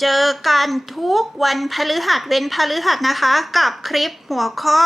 เจอกันทุกวันพฤหัสเว้นพฤหัสนะคะ กับคลิปหัวข้อ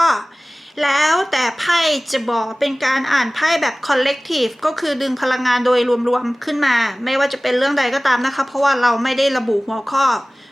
แล้วแต่ไพ่จะบอกเป็นการอ่านไพ่แบบ collective ก็คือดึงพลังงานโดยรวมๆขึ้นมา ไม่ว่าจะเป็นเรื่องใดก็ตามนะคะ เพราะว่าเราไม่ได้ระบุหัวข้อ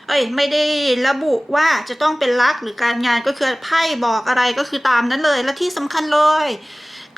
เอ้ย ไม่ได้ระบุว่าจะต้องเป็นรักหรือการงานก็คือไพ่บอกอะไรก็คือตามนั้นเลย และที่สำคัญเลย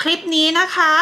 คลิปนี้นะคะ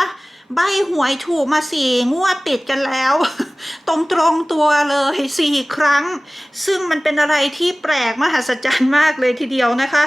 ใบหวยถูกมาสี่งวดติดกันแล้ว ตรงตรงตัวเลยสี่ครั้ง ซึ่งมันเป็นอะไรที่แปลกมหัศจรรย์มากเลยทีเดียวนะคะ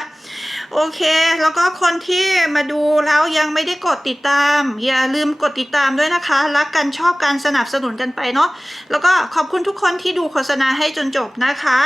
โอเค แล้วก็คนที่มาดูแล้วยังไม่ได้กดติดตาม อย่าลืมกดติดตามด้วยนะคะ รักกันชอบการสนับสนุนกันไปเนาะแล้วก็ขอบคุณทุกคนที่ดูโฆษณาให้จนจบนะคะ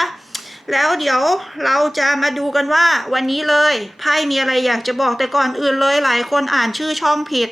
แล้วเดี๋ยวเราจะมาดูกันว่าวันนี้เลยไพ่มีอะไรอยากจะบอกแต่ก่อนอื่นเลยหลายคนอ่านชื่อช่องผิด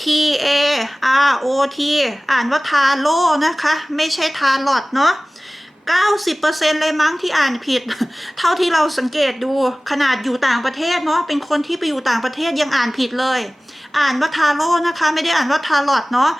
T A R O T อ่านว่าทาโร่นะคะ ไม่ใช่ทาลอดเนาะ90%เลยมั้งที่อ่านผิด เท่าที่เราสังเกตดูขนาดอยู่ต่างประเทศเนาะเป็นคนที่ไปอยู่ต่างประเทศยังอ่านผิดเลย อ่านว่าทาโร่นะคะ ไม่ได้อ่านว่าทาลอดเนาะ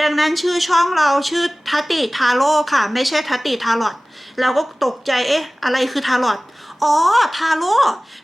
ดังนั้นชื่อช่องเราชื่อทัติทาโร่ค่ะ ไม่ใช่ทัติทาลอดเราก็ตกใจเอ๊ะ อะไรคือทาลอด อ๋อทาโร่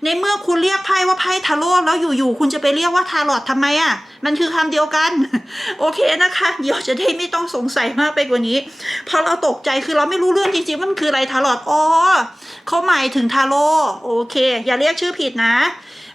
ในเมื่อคุณเรียกไพ่ว่าไพ่ทาโร่แล้วอยู่ๆคุณจะไปเรียกว่าทาลอดทำไมอะ่ะ มันคือคำเดียวกัน โอเคนะคะ เดี๋ยวจะได้ไม่ต้องสงสัยมากไปกว่านี้พราะเราตกใจคือเราไม่รู้เรื่องจริงๆมันคืออะไรทาลอดอ๋อเขาหมายถึงทาโร่โอเค อย่าเรียกชื่อผิดนะ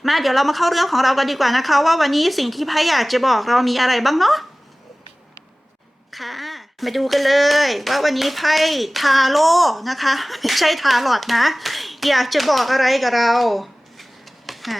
มาเดี๋ยวเรามาเข้าเรื่องของเรากันดีกว่านะคะ ว่าวันนี้สิ่งที่ไพ่อยากจะบอกเรามีอะไรบ้างเนาะค่ะ มาดูกันเลย ว่าวันนี้ไพ่ทาโร่นะคะ ไม่ใช่ทาลอดนะ อยากจะบอกอะไรกับเราอะ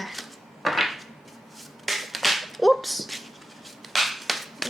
อุ๊ปส์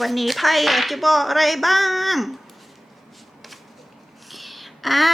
วันนี้ไพ่อยากจะบอกอะไรบ้างอ่า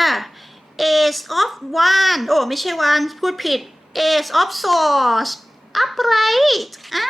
Ace of Wands โอ้ ไม่ใช่ Wands พูดผิด Ace of Swords upright อ่า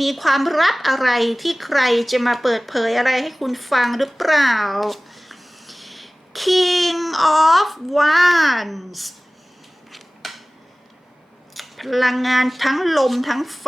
มีความลับอะไรที่ใครจะมาเปิดเผยอะไรให้คุณฟังหรือเปล่า King of Wands พลังงานทั้งลมทั้งไฟ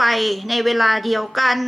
ในเวลาเดียวกัน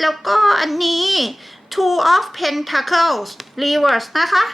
แล้วก็อันนี้ Two of Pentacles reverse นะคะ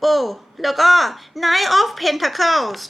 โอ้ แล้วก็ Nine of Pentacles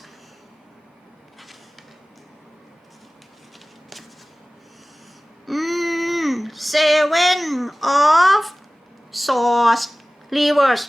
อืม Seven of Swords reverse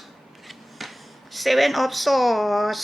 Seven of Swords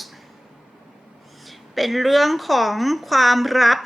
เป็นเรื่องของความรัก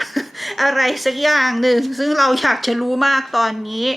อะไรสักอย่างหนึ่ง ซึ่งเราอยากจะรู้มากตอนนี้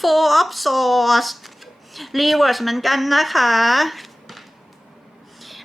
Four of Swords reverse เหมือนกันนะคะ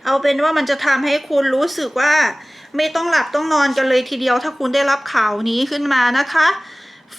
เอาเป็นว่ามันจะทำให้คุณรู้สึกว่า ไม่ต้องหลับต้องนอนกันเลยทีเดียวถ้าคุณได้รับข่าวนี้ขึ้นมานะคะ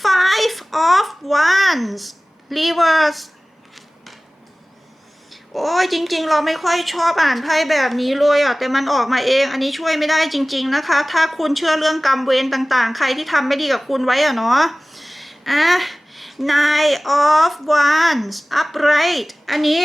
Five of Wands reverse โอ้ยจริง ๆ เราไม่ค่อยชอบอ่านไพ่แบบนี้เลยอะแต่มันออกมาเอง อันนี้ช่วยไม่ได้จริง ๆนะคะ ถ้าคุณเชื่อเรื่องกรรมเวรต่างๆ ใครที่ทำไม่ดีกับคุณไว้อะเนาะอะ Nine of Wands upright อันนี้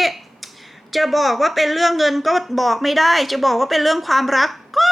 จะบอกว่าเป็นเรื่องเงินก็บอกไม่ได้ จะบอกว่าเป็นเรื่องความรักก็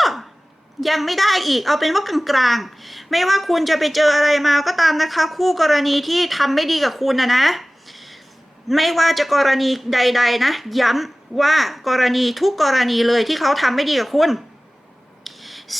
ยังไม่ได้อีกเอาเป็นว่ากลางๆ ไม่ว่าคุณจะไปเจออะไรมาก็ตามนะคะ คู่กรณีที่ทำไม่ดีกับคุณนะนะ ไม่ว่าจะกรณีใด ๆ นะ ย้ำว่ากรณีทุกกรณีเลยที่เขาทำไม่ดีกับคุณ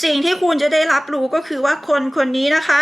สิ่งที่คุณจะได้รับรู้ก็คือว่าคนคนนี้นะคะ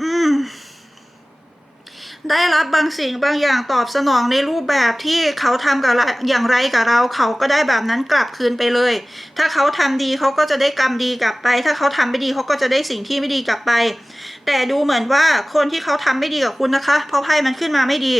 อืม ได้รับบางสิ่งบางอย่างตอบสนองในรูปแบบที่เขาทำกับเราอย่างไรกับเรา เขาก็ได้แบบนั้นกลับคืนไปเลย ถ้าเขาทำดีเขาก็จะได้กรรมดีกลับไป ถ้าเขาทำไม่ดีเขาก็จะได้สิ่งที่ไม่ดีกลับไป แต่ดูเหมือนว่าคนที่เขาทำไม่ดีกับคุณนะคะ เพราะไพ่มันขึ้นมาไม่ดี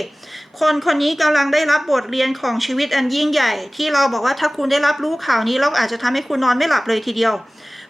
คนคนนี้กำลังได้รับบทเรียนของชีวิตอันยิ่งใหญ่ ที่เราบอกว่าถ้าคุณได้รับรู้ข่าวนี้แล้วอาจจะทำให้คุณนอนไม่หลับเลยทีเดียว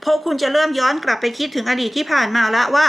เพราะคุณจะเริ่มย้อนกลับไปคิดถึงอดีตที่ผ่านมาแล้วว่า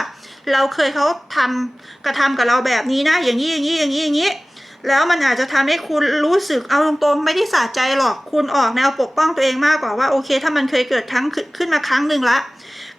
เราเคยเขาทำกระทำกับเราแบบนี้นะ อย่างนี้อย่างนี้อย่างนี้อย่างนี้แล้วมันอาจจะทำให้คุณรู้สึกเอาตรงๆไม่ได้สะใจหรอกคุณออกแนวปกป้องตัวเองมากกว่าว่าโอเค ถ้ามันเคยเกิดทั้งขึ้นมาครั้งหนึ่งละ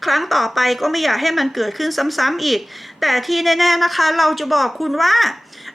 ครั้งต่อไปก็ไม่อยากให้มันเกิดขึ้นซ้ำๆอีก แต่ที่แน่ๆนะคะ เราจะบอกคุณว่า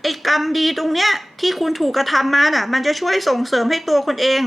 ไอ้กรรมดีตรงเนี้ยที่คุณถูกกระทำมาน่ะ มันจะช่วยส่งเสริมให้ตัวคุณเอง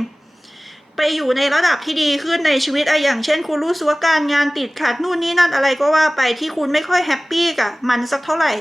ไปอยู่ในระดับที่ดีขึ้นในชีวิตอะอย่างเช่น คุณรู้สึกว่าการงานติดขัดนู่นนี่นั่นอะไรก็ว่าไปที่คุณไม่ค่อยแฮปปี้กับมันสักเท่าไหร่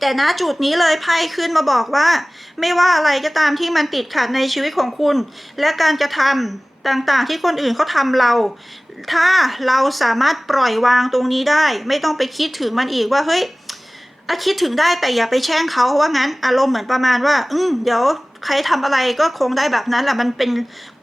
แต่ณจุดนี้เลยไพ่ขึ้นมาบอกว่า ไม่ว่าอะไรก็ตามที่มันติดขัดในชีวิตของคุณ และการกระทำต่างๆที่คนอื่นเขาทำเรา ถ้าเราสามารถปล่อยวางตรงนี้ได้ ไม่ต้องไปคิดถึงมันอีกว่าเฮ้ย ถ้าคิดถึงได้แต่อย่าไปแช่งเขาเพราะว่างั้นอารมณ์เหมือนประมาณว่า อืมเดี๋ยวใครทำอะไรก็คงได้แบบนั้นแหละมันเป็น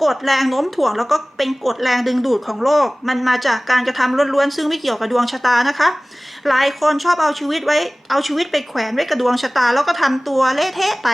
กฎแรงโน้มถ่วง แล้วก็เป็นกฎแรงดึงดูดของโลก มันมาจากการกระทำล้วนๆซึ่งไม่เกี่ยวกับดวงชะตานะคะ หลายคนชอบเอาชีวิตไว้เอาชีวิตไปแขวนไว้กับดวงชะตา แล้วก็ทำตัวเละเทะไป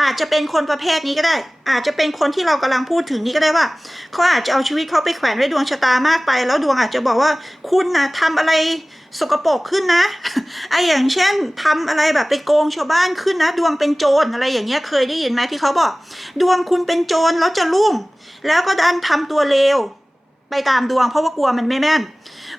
อาจจะเป็นคนประเภทนี้ก็ได้ อาจจะเป็นคนที่เรากำลังพูดถึงนี้ก็ได้ว่าเขาอาจจะเอาชีวิตเขาไปแขวนไว้ดวงชะตามากไป แล้วดวงอาจจะบอกว่าคุณนะทำอะไรสกปรกขึ้นนะไออย่างเช่นทำอะไรแบบไปโกงชาวบ้านขึ้นนะ ดวงเป็นโจรอะไรอย่างเงี้ยเคยได้ยินไหมที่เขาบอก ดวงคุณเป็นโจรแล้วจะรุ่งแล้วก็ดันทำตัวเลวไปตามดวง เพราะว่ากลัวมันไม่แม่น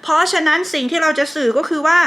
เพราะฉะนั้นสิ่งที่เราจะสื่อก็คือว่า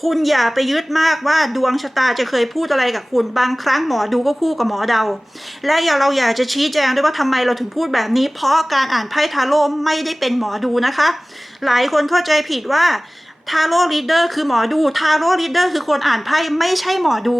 คุณอย่าไปยึดมากว่าดวงชะตาจะเคยพูดอะไรกับคุณบางครั้งหมอดูก็คู่กับหมอเดา และอย่าเราอยากจะชี้แจงด้วยว่าทำไมเราถึงพูดแบบนี้ เพราะการอ่านไพ่ทาโร่ไม่ได้เป็นหมอดูนะคะ หลายคนเข้าใจผิดว่าทาโร่รีดเดอร์คือหมอดู ทาโร่รีดเดอร์คือคนอ่านไพ่ไม่ใช่หมอดู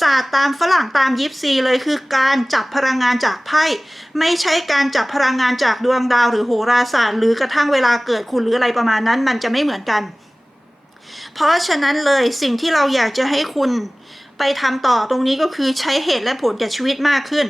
ศาสตร์ตามฝรั่งตามยิปซีเลยคือการจับพลังงานจากไพ่ ไม่ใช่การจับพลังงานจากดวงดาวหรือโหราศาสตร์ หรือกระทั่งเวลาเกิดคุณหรืออะไรประมาณนั้น มันจะไม่เหมือนกัน เพราะฉะนั้นเลยสิ่งที่เราอยากจะให้คุณไปทำต่อตรงนี้ก็คือใช้เหตุและผลแก่ชีวิตมากขึ้น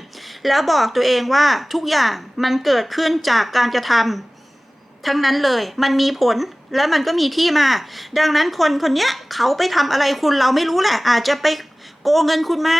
แล้วบอกตัวเองว่าทุกอย่างมันเกิดขึ้นจากการกระทำทั้งนั้นเลยมันมีผลและมันก็มีที่มา ดังนั้นคนคนเนี้ยเขาไปทำอะไรคุณเราไม่รู้แหละ อาจจะไปโกงเงินคุณมา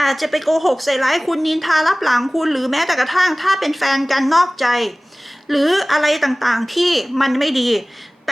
อาจจะไปโกหกใส่ร้ายคุณนินทารับหลังคุณหรือแม้แต่กระทั่งถ้าเป็นแฟนกันนอกใจ หรืออะไรต่างๆที่มันไม่ดี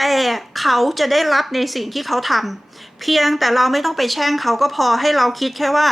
แต่เขาจะได้รับในสิ่งที่เขาทำเพียงแต่เราไม่ต้องไปแช่งเขาก็พอให้เราคิดแค่ว่า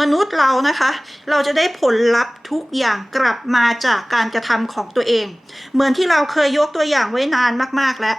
มนุษย์เรานะคะ เราจะได้ผลลัพธ์ทุกอย่างกลับมาจากการกระทำของตัวเอง เหมือนที่เราเคยยกตัวอย่างไว้นานมากๆแล้ว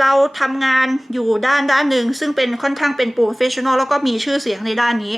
เราทำงานอยู่ด้านด้านหนึ่ง ซึ่งเป็นค่อนข้างเป็นโปรเฟชชั่นอลแล้วก็มีชื่อเสียงในด้านนี้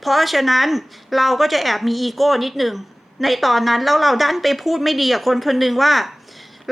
เพราะฉะนั้นเราก็จะแอบมีอีโก้นิดหนึ่งในตอนนั้นแล้วเราดันไปพูดไม่ดีกับคนคนหนึ่งว่า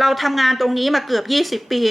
เราทำงานตรงนี้มาเกือบ 20 ปี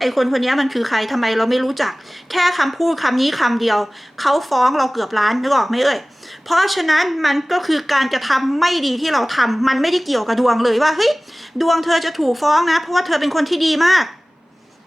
ไอคนคนนี้มันคือใครทำไมเราไม่รู้จัก แค่คำพูดคำนี้คำเดียว เขาฟ้องเราเกือบล้านนึกออกไหมเอ่ย เพราะฉะนั้นมันก็คือการกระทำไม่ดีที่เราทำมันไม่ได้เกี่ยวกับดวงเลยว่าเฮ้ยดวงเธอจะถูกฟ้องนะ เพราะว่าเธอเป็นคนที่ดีมาก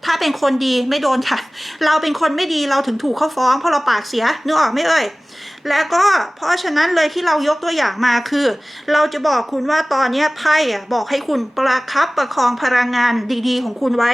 ถ้าเป็นคนดีไม่โดนค่ะ เราเป็นคนไม่ดีเราถึงถูกเขาฟ้องเพราะเราปากเสียนึกออกไหมเอ่ยแล้วก็เพราะฉะนั้นเลยที่เรายกตัวอย่างมาคือ เราจะบอกคุณว่าตอนนี้ไพ่อะบอกให้คุณประคับประคองพลังงานดีๆ ของคุณไว้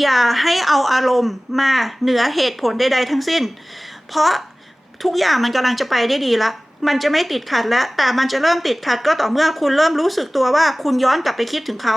อย่าให้เอาอารมณ์มาเหนือเหตุผลใดๆทั้งสิ้น เพราะทุกอย่างมันกำลังจะไปได้ดีละ มันจะไม่ติดขัดแล้ว แต่มันจะเริ่มติดขัดก็ต่อเมื่อคุณเริ่มรู้สึกตัวว่าคุณย้อนกลับไปคิดถึงเขา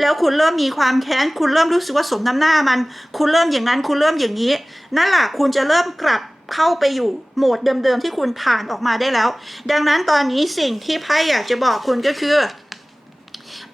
แล้วคุณเริ่มมีความแค้น คุณเริ่มรู้สึกว่าสมน้ำหน้ามัน คุณเริ่มอย่างนั้น คุณเริ่มอย่างนี้ นั่นแหละคุณจะเริ่มกลับเข้าไปอยู่โหมดเดิมๆที่คุณผ่านออกมาได้แล้ว ดังนั้นตอนนี้สิ่งที่ไพ่อยากจะบอกคุณก็คือ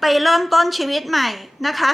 ไปเริ่มต้นชีวิตใหม่นะคะ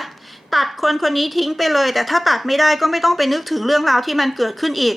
ตัดคนคนนี้ทิ้งไปเลย แต่ถ้าตัดไม่ได้ก็ไม่ต้องไปนึกถึงเรื่องราวที่มันเกิดขึ้นอีก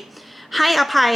ให้อภัย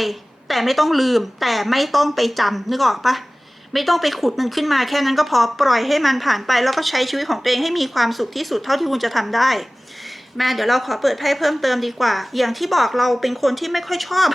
แต่ไม่ต้องลืม แต่ไม่ต้องไปจำนึกออกปะไม่ต้องไปขุดมันขึ้นมาแค่นั้นก็พอปล่อยให้มันผ่านไป แล้วก็ใช้ชีวิตของตัวเองให้มีความสุขที่สุดเท่าที่คุณจะทำได้มาเดี๋ยวเราขอเปิดไพ่เพิ่มเติมดีกว่า อย่างที่บอกเราเป็นคนที่ไม่ค่อยชอบ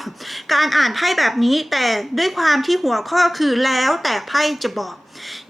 การอ่านไพ่แบบนี้แต่ด้วยความที่หัวข้อคือแล้วแต่ไพ่จะบอก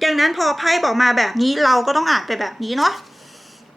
ดังนั้นพอไพ่บอกมาแบบนี้เราก็ต้องอ่านไปแบบนี้เนาะ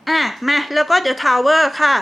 อะมาแล้วก็ The Tower ค่ะ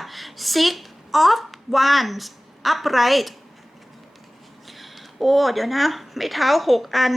Six of Wands upright โอ้ เดี๋ยวนะ ไม่เท้าหกอัน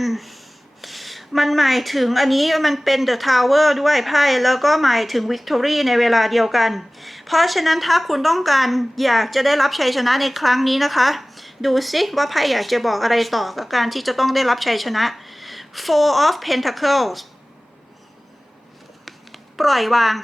มันหมายถึงอันนี้มันเป็น The Tower ด้วยไพ่แล้วก็หมายถึง Victory ในเวลาเดียวกัน เพราะฉะนั้นถ้าคุณต้องการอยากจะได้รับชัยชนะในครั้งนี้นะคะ ดูซิว่าไพ่อยากจะบอกอะไรต่อกับการที่จะต้องได้รับชัยชนะ Four of Pentacles ปล่อยวาง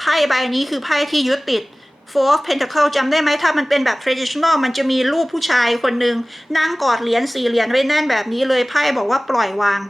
ไพ่ใบนี้คือไพ่ที่ยึดติด Four of Pentacle จำได้ไหมถ้ามันเป็นแบบ traditional มันจะมีรูปผู้ชายคนหนึ่งนั่งกอดเหรียญสี่เหรียญไว้แน่นแบบนี้เลยไพ่บอกว่าปล่อยวาง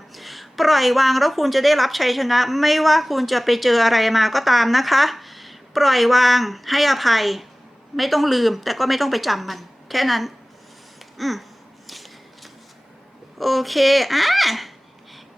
ปล่อยวางแล้วคุณจะได้รับชัยชนะ ไม่ว่าคุณจะไปเจออะไรมาก็ตามนะคะ ปล่อยวางให้อภัย ไม่ต้องลืม แต่ก็ไม่ต้องไปจำมัน แค่นั้น อืมโอเคอะ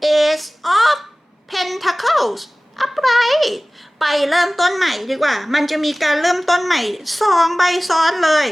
Ace of Pentacles upright ไปเริ่มต้นใหม่ดีกว่า มันจะมีการเริ่มต้นใหม่สองใบซ้อนเลย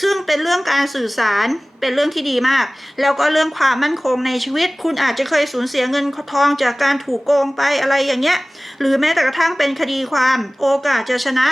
ซึ่งเป็นเรื่องการสื่อสารเป็นเรื่องที่ดีมาก แล้วก็เรื่องความมั่นคงในชีวิต คุณอาจจะเคยสูญเสียเงินทองจากการถูกโกงไปอะไรอย่างเงี้ย หรือแม้แต่กระทั่งเป็นคดีความโอกาสจะชนะ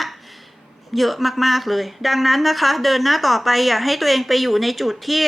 เยอะมากๆเลย ดังนั้นนะคะ เดินหน้าต่อไปอย่าให้ตัวเองไปอยู่ในจุดที่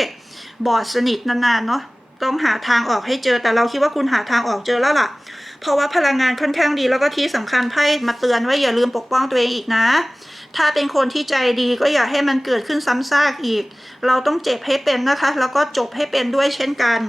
บอดสนิทนานๆเนาะต้องหาทางออกให้เจอแต่เราคิดว่าคุณหาทางออกเจอแล้วล่ะ เพราะว่าพลังงานค่อนข้างดีแล้วก็ที่สำคัญไพ่มาเตือนว่าอย่าลืมปกป้องตัวเองอีกนะ ถ้าเป็นคนที่ใจดีก็อย่าให้มันเกิดขึ้นซ้ำซากอีก เราต้องเจ็บให้เป็นนะคะ แล้วก็จบให้เป็นด้วยเช่นกัน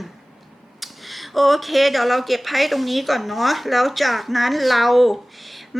โอเค เดี๋ยวเราเก็บไพ่ตรงนี้ก่อนเนาะแล้วจากนั้นเรา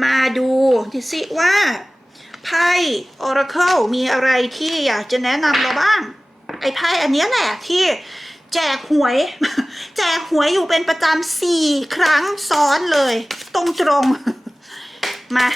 มาดูดิสิว่าไพ่ Oracle มีอะไรที่อยากจะแนะนำเราบ้าง ไอ้ไพ่อันนี้แหละที่ แจกหวย แจกหวยอยู่เป็นประจำสี่ครั้งซ้อนเลย ตรงตรงมา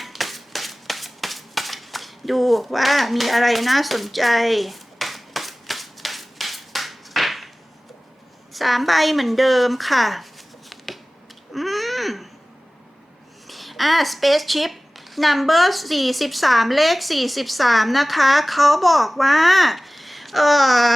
ดูว่ามีอะไรน่าสนใจสามใบเหมือนเดิมค่ะ อืม อ่า spaceship number 43 เลข 43 นะคะ เขาบอกว่า เอ่อ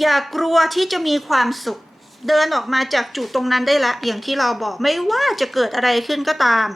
อย่ากลัวที่จะมีความสุข เดินออกมาจากจุดตรงนั้นได้ละอย่างที่เราบอกไม่ว่าจะเกิดอะไรขึ้นก็ตาม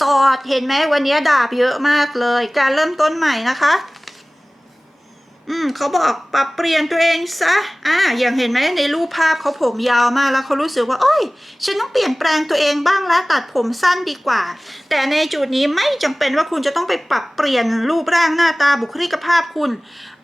สอดเห็นไหมวันนี้ดาบเยอะมากเลย การเริ่มต้นใหม่นะคะ อืมเขาบอกปรับเปลี่ยนตัวเองซะ อ่า อย่างเห็นไหมในรูปภาพเขาผมยาวมากแล้วเขารู้สึกว่าโอ้ย ฉันต้องเปลี่ยนแปลงตัวเองบ้างแล้วตัดผมสั้นดีกว่า แต่ในจุดนี้ไม่จำเป็นว่าคุณจะต้องไปปรับเปลี่ยนรูปร่างหน้าตาบุคลิกภาพคุณ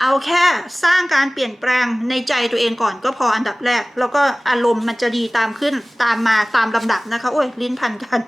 เอาแค่สร้างการเปลี่ยนแปลงในใจตัวเองก่อนก็พออันดับแรก แล้วก็อารมณ์มันจะดีตามขึ้นตามมาตามลำดับนะคะ โอ้ยลิ้นพันกัน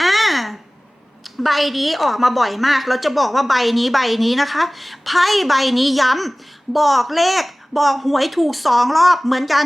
อ่า ใบนี้ออกมาบ่อยมาก เราจะบอกว่าใบนี้ใบนี้นะคะไพ่ใบนี้ย้ำบอกเลข บอกหวยถูกสองรอบเหมือนกัน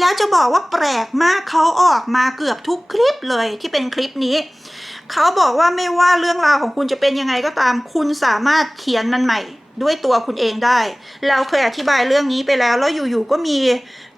แล้วจะบอกว่าแปลกมากเขาออกมาเกือบทุกคลิปเลยที่เป็นคลิปนี้เขาบอกว่าไม่ว่าเรื่องราวของคุณจะเป็นยังไงก็ตาม คุณสามารถเขียนมันใหม่ด้วยตัวคุณเองได้ เราเคยอธิบายเรื่องนี้ไปแล้ว แล้วอยู่ๆก็มี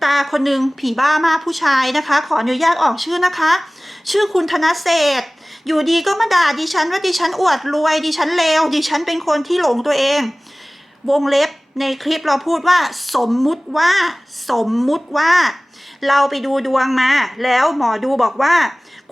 ตาคนหนึ่งผีบ้ามากผู้ชายนะคะ ขออนุญาตออกชื่อนะคะ ชื่อคุณธนเศรษฐ อยู่ดีก็มาด่าดิฉันว่าดิฉันอวดรวยดิฉันเลวดิฉันเป็นคนที่หลงตัวเอง วงเล็บในคลิปเราพูดว่า สมมุติว่า สมมุติว่า เราไปดูดวงมา แล้วหมอดูบอกว่า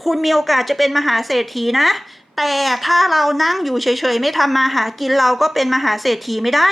คุณมีโอกาสจะเป็นมหาเศรษฐีนะ แต่ถ้าเรานั่งอยู่เฉยๆ ไม่ทำมาหากินเราก็เป็นมหาเศรษฐีไม่ได้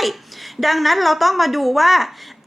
ดังนั้นเราต้องมาดูว่า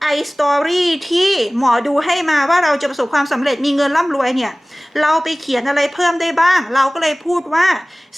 ไอสตอรี่ที่หมอดูให้มาว่าเราจะประสบความสำเร็จมีเงินร่ำรวยเนี่ย เราไปเขียนอะไรเพิ่มได้บ้าง เราก็เลยพูดว่า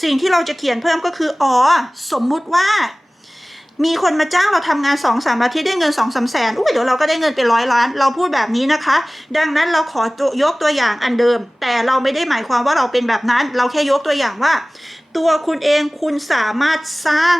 สิ่งที่เราจะเขียนเพิ่มก็คือ อ๋อ สมมุติว่า มีคนมาจ้างเราทำงาน2องสามอาทิตย์ได้เงิน2องสามแสนอุ้ยเดี๋ยวเราก็ได้เงินเป็นร้อยล้าน เราพูดแบบนี้นะคะ ดังนั้นเราขอยกตัวอย่างอันเดิม แต่เราไม่ได้หมายความว่าเราเป็นแบบนั้น เราแค่ยกตัวอย่างว่า ตัวคุณเองคุณสามารถสร้าง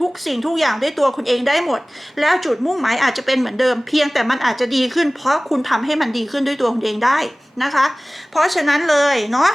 ทุกสิ่งทุกอย่างด้วยตัวคุณเองได้หมด แล้วจุดมุ่งหมายอาจจะเป็นเหมือนเดิมเพียงแต่มันอาจจะดีขึ้น เพราะคุณทำให้มันดีขึ้นด้วยตัวคุณเองได้นะคะ เพราะฉะนั้นเลยเนาะ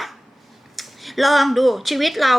ลองดูชีวิตเรา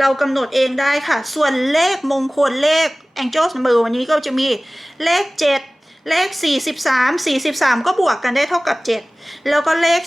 เรากำหนดเองได้ค่ะ ส่วนเลขมงคลเลข Angel Number วันนี้ก็จะมีเลข 7 เลข 43 43 ก็บวกกันได้เท่ากับ 7 แล้วก็เลข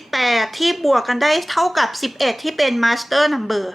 38 ที่บวกกันได้เท่ากับ 11 ที่เป็น Master Number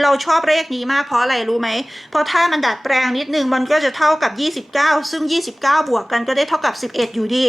เราชอบเลขนี้มากเพราะอะไรรู้ไหม เพราะถ้ามันดัดแปลงนิดนึงมันก็จะเท่ากับ 29 ซึ่ง 29 บวกกันก็ได้เท่ากับ 11 อยู่ดี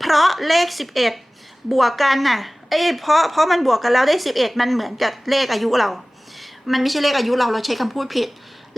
เพราะเลข 11 บวกกันน่ะ เอ้เพราะเพราะมันบวกกันแล้วได้ 11 มันเหมือนกับเลขอายุเรา มันไม่ใช่เลขอายุเราเราใช้คำพูดผิด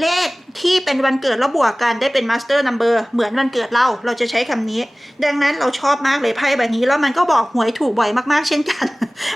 เลขที่เป็นวันเกิดแล้วบวกกันได้เป็นมาสเตอร์นัมเบอร์เหมือนวันเกิดเรา เราจะใช้คำนี้ ดังนั้นเราชอบมากเลยไพ่ใบนี้ แล้วมันก็บอกหวยถูกบ่อยมากๆ เช่นกัน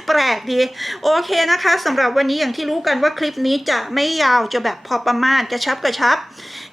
แปลกดี โอเคนะคะสำหรับวันนี้อย่างที่รู้กันว่าคลิปนี้จะไม่ยาวจะแบบพอประมาณกระชับกระชับ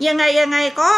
ยังไงยังไงก็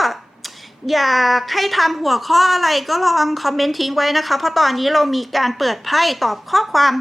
อยากให้ทำหัวข้ออะไรก็ลองคอมเมนต์ทิ้งไว้นะคะ เพราะตอนนี้เรามีการเปิดไพ่ตอบข้อความ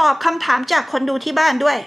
ตอบคำถามจากคนดูที่บ้านด้วย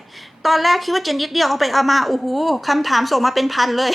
ตอนแรกคิดว่าจะนิดเดียวเอาไปเอามาโอ้โหคำถามส่งมาเป็นพันเลย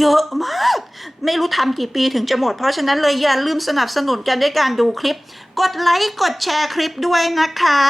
เยอะมาก ไม่รู้ทำกี่ปีถึงจะหมด เพราะฉะนั้นเลยอย่าลืมสนับสนุนกันด้วยการดูคลิป กดไลค์กดแชร์คลิปด้วยนะคะ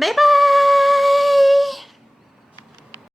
บ๊ายบาย